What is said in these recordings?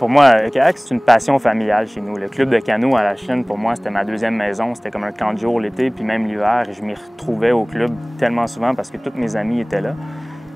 Pour moi, le kayak, c'est une passion familiale chez nous. Le club de canot à la Chine, pour moi, c'était ma deuxième maison. C'était comme un camp de jour l'été, puis même l'hiver. Je m'y retrouvais au club tellement souvent parce que tous mes amis étaient là.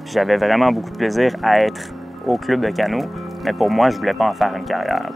J'avais vraiment beaucoup de plaisir à être au club de canot, mais pour moi, je voulais pas en faire une carrière.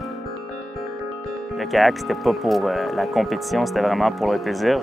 Le kayak, c'était pas pour euh, la compétition, c'était vraiment pour le plaisir.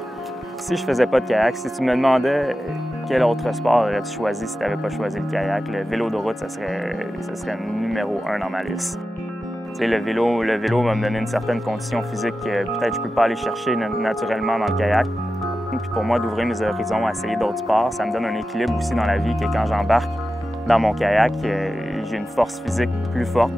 Si je faisais pas de kayak, si tu me demandais quel autre sport aurais-tu choisi si tu n'avais pas choisi le kayak, le vélo de route, ça serait, ça serait numéro un dans ma liste. Le vélo, le vélo va me donner une certaine condition physique que peut-être je ne peux pas aller chercher naturellement dans le kayak. Puis pour moi, d'ouvrir mes horizons, à essayer d'autres sports, ça me donne un équilibre aussi dans la vie que quand j'embarque dans mon kayak, euh, j'ai une force physique plus forte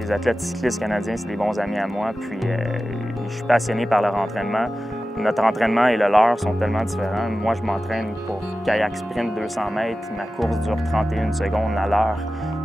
les athlètes cyclistes canadiens, c'est des bons amis à moi. Puis euh, je suis passionné par leur entraînement. Notre entraînement et le leur sont tellement différents. Moi, je m'entraîne pour kayak sprint 200 mètres. Ma course dure 31 secondes. La leur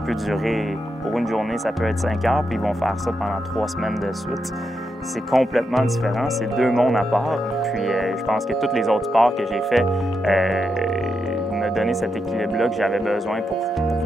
peut durer, pour une journée, ça peut être 5 heures. Puis ils vont faire ça pendant trois semaines de suite. C'est complètement différent. C'est deux mondes à part. Puis euh, je pense que tous les autres sports que j'ai faits euh, me donnaient cet équilibre-là que j'avais besoin pour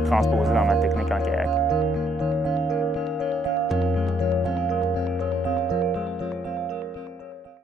transposer dans ma technique en kayak.